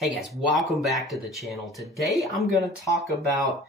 Hey guys, welcome back to the channel. Today I'm going to talk about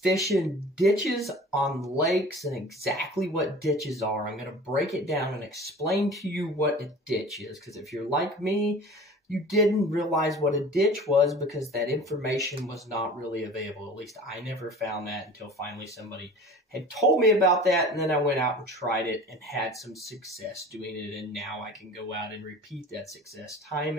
fishing ditches on lakes and exactly what ditches are. I'm going to break it down and explain to you what a ditch is because if you're like me, you didn't realize what a ditch was because that information was not really available. At least I never found that until finally somebody had told me about that and then I went out and tried it and had some success doing it and now I can go out and repeat that success time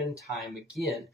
and time again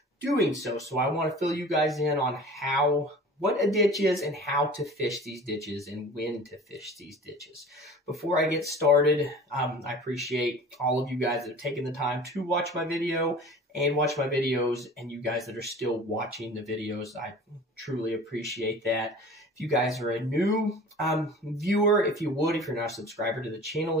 doing so. So I want to fill you guys in on how what a ditch is and how to fish these ditches and when to fish these ditches. Before I get started, um, I appreciate all of you guys that have taken the time to watch my video and watch my videos and you guys that are still watching the videos. I truly appreciate that. If you guys are a new um, viewer, if you would, if you're not a subscriber to the channel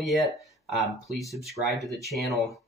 yet, um, please subscribe to the channel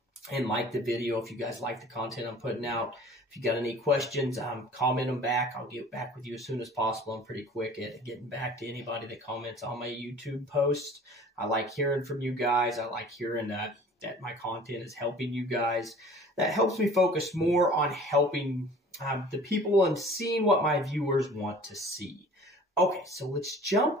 and like the video if you guys like the content I'm putting out. If you got any questions, um, comment them back. I'll get back with you as soon as possible. I'm pretty quick at getting back to anybody that comments on my YouTube post. I like hearing from you guys. I like hearing that, that my content is helping you guys. That helps me focus more on helping um, the people and seeing what my viewers want to see. Okay, so let's jump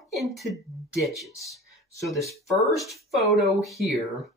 into ditches. So this first photo here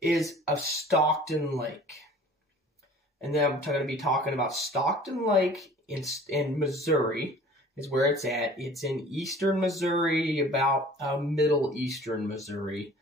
is of Stockton Lake. And then I'm going to be talking about Stockton Lake in, in Missouri is where it's at. It's in eastern Missouri, about uh, middle eastern Missouri,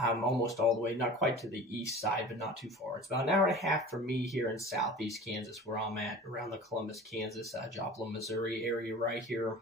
um, almost all the way, not quite to the east side, but not too far. It's about an hour and a half from me here in southeast Kansas, where I'm at, around the Columbus, Kansas, uh, Joplin, Missouri area right here.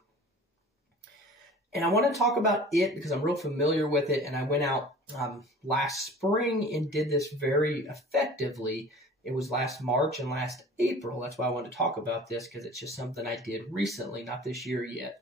And I want to talk about it because I'm real familiar with it. And I went out um, last spring and did this very effectively. It was last March and last April. That's why I want to talk about this because it's just something I did recently, not this year yet.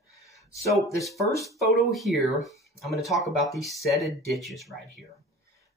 So, this first photo here, I'm going to talk about these setted ditches right here.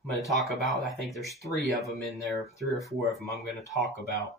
I'm going to talk about, I think there's three of them in there, three or four of them I'm going to talk about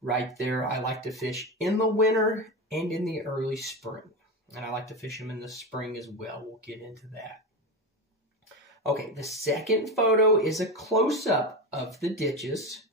right there. I like to fish in the winter and in the early spring and I like to fish them in the spring as well. We'll get into that. Okay, the second photo is a close-up of the ditches,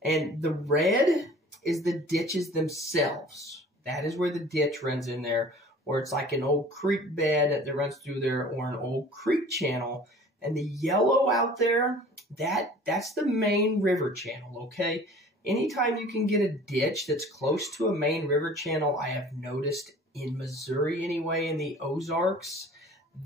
and the red is the ditches themselves. That is where the ditch runs in there, where it's like an old creek bed that runs through there, or an old creek channel. And the yellow out there, that that's the main river channel, okay? Anytime you can get a ditch that's close to a main river channel, I have noticed in Missouri anyway, in the Ozarks,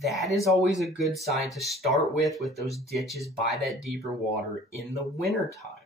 that is always a good sign to start with with those ditches by that deeper water in the wintertime.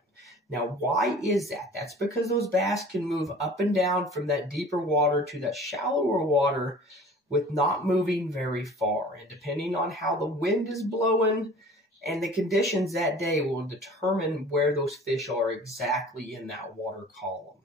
Now, why is that? That's because those bass can move up and down from that deeper water to that shallower water with not moving very far. And depending on how the wind is blowing and the conditions that day will determine where those fish are exactly in that water column.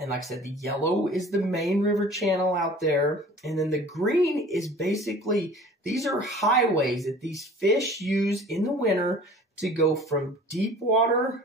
And like I said, the yellow is the main river channel out there. And then the green is basically, these are highways that these fish use in the winter to go from deep water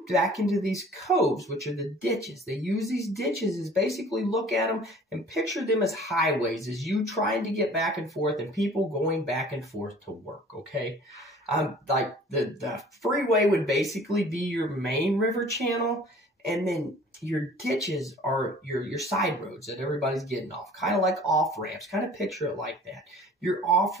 back into these coves, which are the ditches. They use these ditches as basically look at them and picture them as highways, as you trying to get back and forth and people going back and forth to work, okay? Um, like the, the freeway would basically be your main river channel and then your ditches are your your side roads that everybody's getting off, kind of like off ramps. Kind of picture it like that. Your off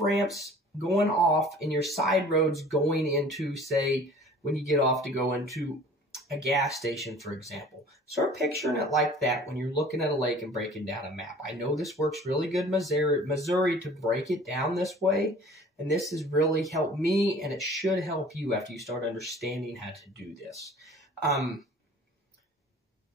ramps going off, and your side roads going into, say, when you get off to go into a gas station, for example. Start picturing it like that when you're looking at a lake and breaking down a map. I know this works really good Missouri, Missouri to break it down this way, and this has really helped me, and it should help you after you start understanding how to do this. Um,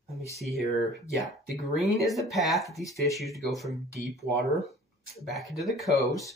let me see here. Yeah, the green is the path that these fish use to go from deep water back into the coves.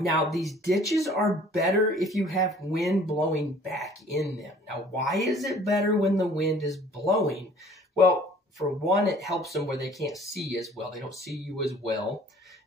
Now, these ditches are better if you have wind blowing back in them. Now, why is it better when the wind is blowing? Well, for one, it helps them where they can't see as well. They don't see you as well.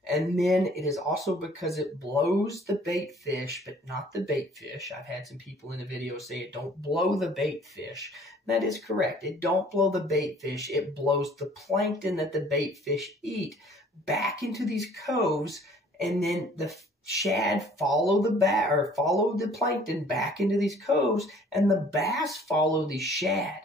And then it is also because it blows the bait fish, but not the bait fish. I've had some people in the video say it don't blow the bait fish. That is correct. It don't blow the bait fish. It blows the plankton that the bait fish eat back into these coves, and then the shad follow the bat or follow the plankton back into these coves, and the bass follow the shad.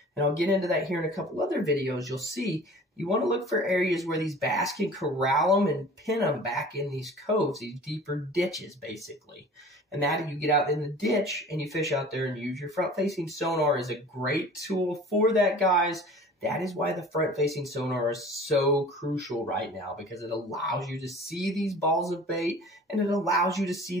And I'll get into that here in a couple other videos. You'll see you want to look for areas where these bass can corral them and pin them back in these coves, these deeper ditches, basically. And that you get out in the ditch and you fish out there and use your front facing sonar is a great tool for that, guys. That is why the front facing sonar is so crucial right now because it allows you to see these balls of bait and it allows you to see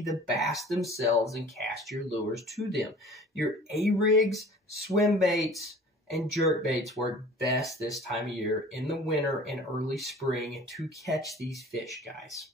the bass themselves and cast your lures to them. Your A rigs, swim baits, and jerk baits work best this time of year in the winter and early spring to catch these fish, guys.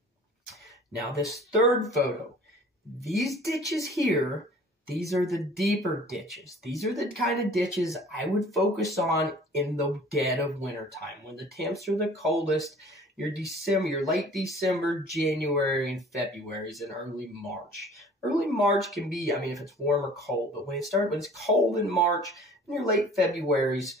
Now, this third photo, these ditches here, these are the deeper ditches. These are the kind of ditches I would focus on in the dead of winter time when the temps are the coldest. Your December, your late December, January, and February is in early March. Early March can be, I mean, if it's warm or cold, but when it starts, when it's cold in March, in your late February's,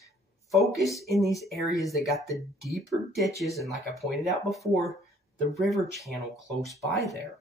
focus in these areas that got the deeper ditches and like I pointed out before, the river channel close by there.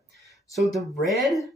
So the red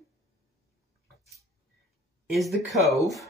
is the cove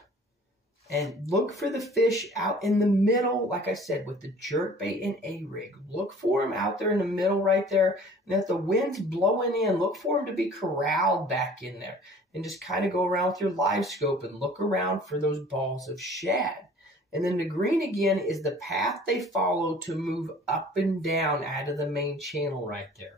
and look for the fish out in the middle, like I said, with the jerk bait and A rig. Look for them out there in the middle right there. And if the wind's blowing in, look for them to be corralled back in there and just kind of go around with your live scope and look around for those balls of shad. And then the green again is the path they follow to move up and down out of the main channel right there.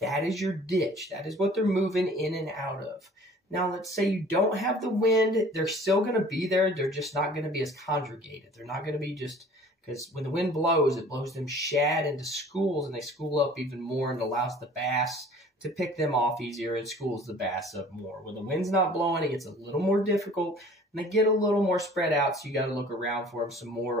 That is your ditch. That is what they're moving in and out of. Now, let's say you don't have the wind, they're still going to be there. They're just not going to be as conjugated. They're not going to be just because when the wind blows, it blows them shad into schools and they school up even more and allows the bass to pick them off easier and schools the bass up more. When the wind's not blowing, it gets a little more difficult and they get a little more spread out. So you got to look around for them some more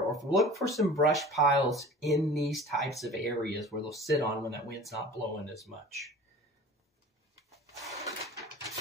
or look for some brush piles in these types of areas where they'll sit on when that wind's not blowing as much.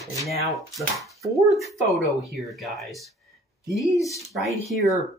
And now the fourth photo here, guys, these right here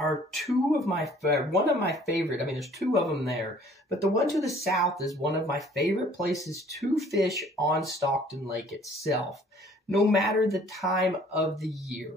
are two of my, one of my favorite, I mean, there's two of them there, but the one to the south is one of my favorite places to fish on Stockton Lake itself, no matter the time of the year.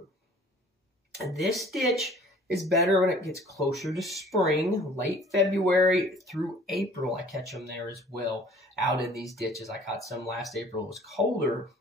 And this ditch is better when it gets closer to spring, late February through April. I catch them there as well out in these ditches. I caught some last April. It was colder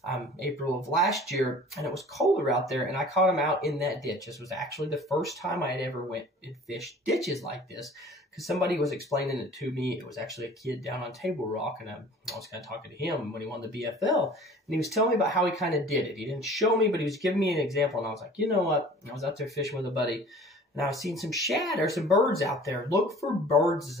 um, April of last year, and it was colder out there, and I caught him out in that ditch. This was actually the first time I had ever went and fished ditches like this, because somebody was explaining it to me. It was actually a kid down on Table Rock, and I, I was kind of talking to him when he won the BFL, and he was telling me about how he kind of did it. He didn't show me, but he was giving me an example, and I was like, you know what? I was out there fishing with a buddy, and I was seeing some shad or some birds out there. Look for birds is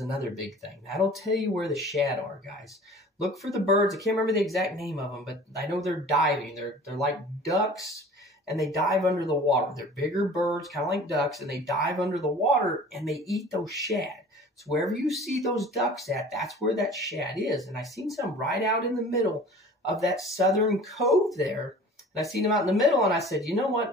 another big thing. That'll tell you where the shad are, guys. Look for the birds. I can't remember the exact name of them, but I know they're diving. They're they're like ducks and they dive under the water. They're bigger birds, kind of like ducks, and they dive under the water and they eat those shad. So wherever you see those ducks at, that's where that shad is. And I seen some right out in the middle of that southern cove there. And I seen them out in the middle, and I said, you know what? I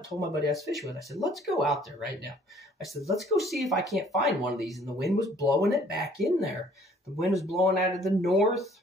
told my buddy I was fishing with. I said, let's go out there right now. I said, let's go see if I can't find one of these. And the wind was blowing it back in there. The wind was blowing out of the north,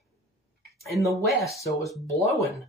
in the west, so it was blowing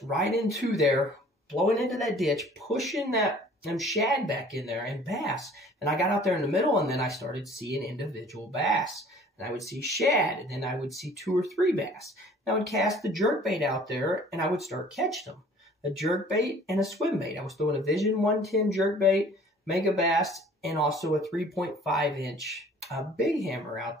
right into there, blowing into that ditch, pushing that them shad back in there and bass. And I got out there in the middle, and then I started seeing individual bass. And I would see shad, and then I would see two or three bass. And I would cast the jerk bait out there, and I would start catching them. A jerk bait and a swim bait. I was throwing a Vision 110 jerk bait, Megabass, and also a 3.5 inch uh, big hammer out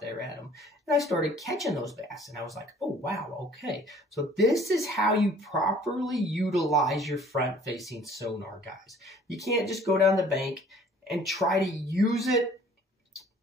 there at them. And I started catching those bass and I was like, oh, wow, okay. So this is how you properly utilize your front facing sonar, guys. You can't just go down the bank and try to use it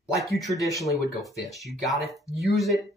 like you traditionally would go fish. You got to use it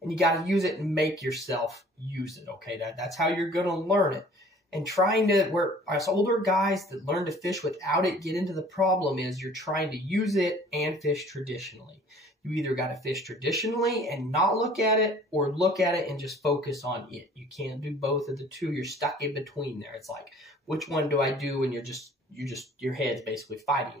and you got to use it and make yourself use it, okay? That, that's how you're going to learn it. And trying to, where us older guys that learn to fish without it get into the problem is you're trying to use it and fish traditionally. You either got to fish traditionally and not look at it, or look at it and just focus on it. You can't do both of the two. You're stuck in between there. It's like, which one do I do? And you're just, you just, your head's basically fighting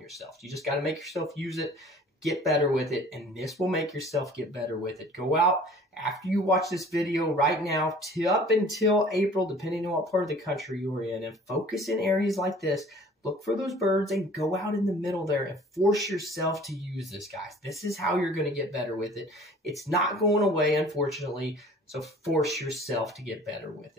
yourself. You just got to make yourself use it, get better with it, and this will make yourself get better with it. Go out after you watch this video right now, to up until April, depending on what part of the country you're in, and focus in areas like this, look for those birds and go out in the middle there and force yourself to use this, guys. This is how you're going to get better with it. It's not going away, unfortunately. So force yourself to get better with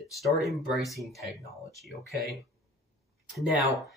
it. Start embracing technology, okay? Now,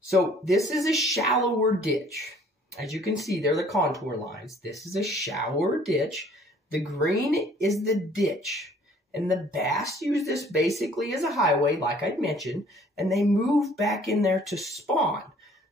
so this is a shallower ditch. As you can see, they're the contour lines. This is a shallower ditch. The green is the ditch. And the bass use this basically as a highway, like I mentioned, and they move back in there to spawn.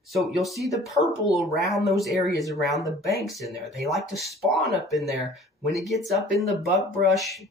So you'll see the purple around those areas around the banks in there. They like to spawn up in there. When it gets up in the buckbrush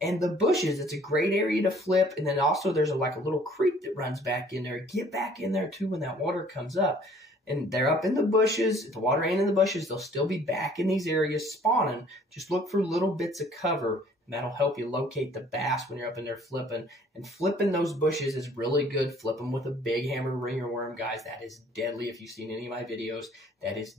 and the bushes, it's a great area to flip. And then also there's a, like a little creek that runs back in there. Get back in there too when that water comes up. And they're up in the bushes. If the water ain't in the bushes, they'll still be back in these areas spawning. Just look for little bits of cover and that'll help you locate the bass when you're up in there flipping. And flipping those bushes is really good. Flip them with a big hammer ringer worm, guys. That is deadly. If you've seen any of my videos, that is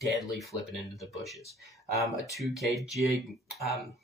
deadly flipping into the bushes. Um, a 2K jig. Um,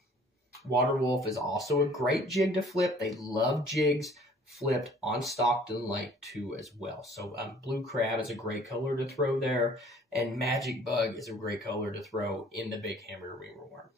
Water Wolf is also a great jig to flip. They love jigs flipped on Stockton Lake too as well. So um, Blue Crab is a great color to throw there. And Magic Bug is a great color to throw in the Big Hammer Ringer Worm.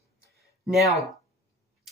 Now,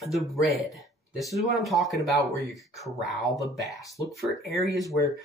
the red. This is what I'm talking about where you corral the bass. Look for areas where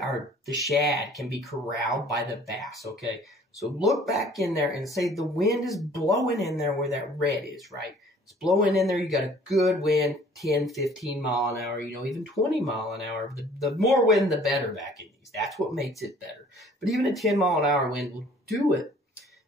our, the shad can be corralled by the bass, okay? So look back in there and say the wind is blowing in there where that red is, right? It's blowing in there. You got a good wind, 10, 15 mile an hour, you know, even 20 mile an hour. The, the more wind, the better back in these. That's what makes it better. But even a 10 mile an hour wind will do it.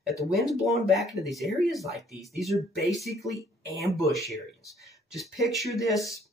That the wind's blowing back into these areas like these, these are basically ambush areas. Just picture this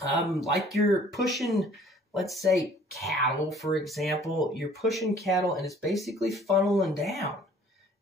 um, like you're pushing, let's say, cattle, for example. You're pushing cattle and it's basically funneling down.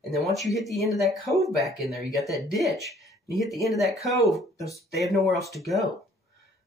And then once you hit the end of that cove back in there, you got that ditch. And you hit the end of that cove, they have nowhere else to go.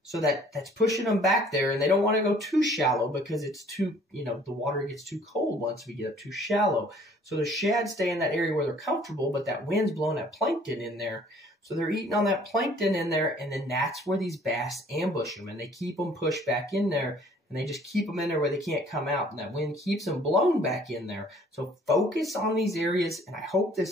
So that that's pushing them back there, and they don't want to go too shallow because it's too, you know, the water gets too cold once we get up too shallow. So the shad stay in that area where they're comfortable, but that wind's blowing that plankton in there. So they're eating on that plankton in there, and then that's where these bass ambush them, and they keep them pushed back in there, and they just keep them in there where they can't come out, and that wind keeps them blown back in there. So focus on these areas, and I hope this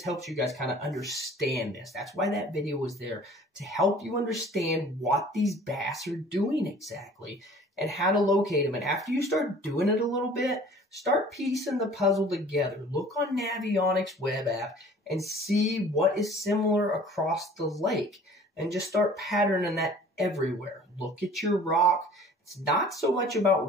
helps you guys kind of understand this. That's why that video was there, to help you understand what these bass are doing exactly, and how to locate them. And after you start doing it a little bit, start piecing the puzzle together. Look on Navionics web app and see what is similar across the lake, and just start patterning that everywhere. Look at your rock it's not so much about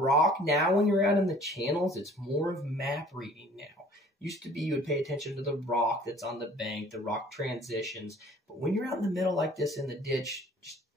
rock now when you're out in the channels, it's more of map reading now. Used to be you would pay attention to the rock that's on the bank, the rock transitions, but when you're out in the middle like this in the ditch,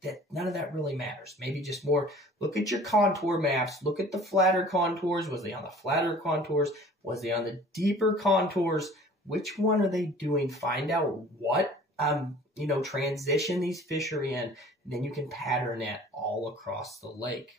that none of that really matters. Maybe just more look at your contour maps, look at the flatter contours. Was they on the flatter contours? Was they on the deeper contours? Which one are they doing? Find out what um, you know, transition these fish are in, and then you can pattern that all across the lake.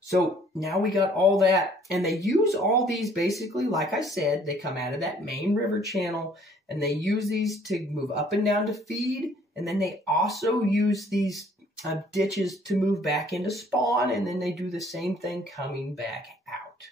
So now we got all that, and they use all these basically, like I said, they come out of that main river channel, and they use these to move up and down to feed, and then they also use these uh, ditches to move back into spawn, and then they do the same thing coming back out.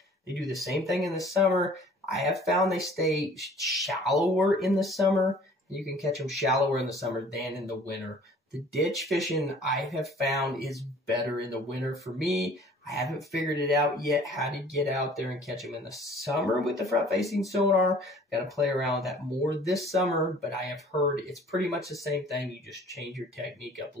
They do the same thing in the summer. I have found they stay shallower in the summer. You can catch them shallower in the summer than in the winter. The ditch fishing I have found is better in the winter for me. I haven't figured it out yet how to get out there and catch them in the summer with the front facing sonar. Got to play around with that more this summer, but I have heard it's pretty much the same thing. You just change your technique up a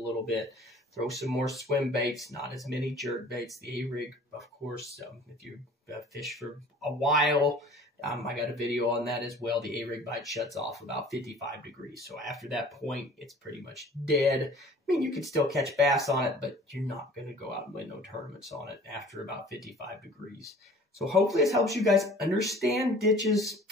little bit. Throw some more swim baits, not as many jerk baits. The A rig, of course, um, if you uh, fish for a while, um, I got a video on that as well. The A-rig bite shuts off about 55 degrees. So after that point, it's pretty much dead. I mean, you could still catch bass on it, but you're not going to go out and win no tournaments on it after about 55 degrees. So hopefully this helps you guys understand ditches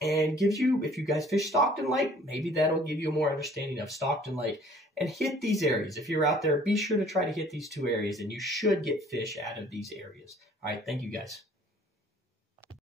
and gives you, if you guys fish Stockton Lake, maybe that'll give you a more understanding of Stockton Lake and hit these areas. If you're out there, be sure to try to hit these two areas and you should get fish out of these areas. All right, thank you guys.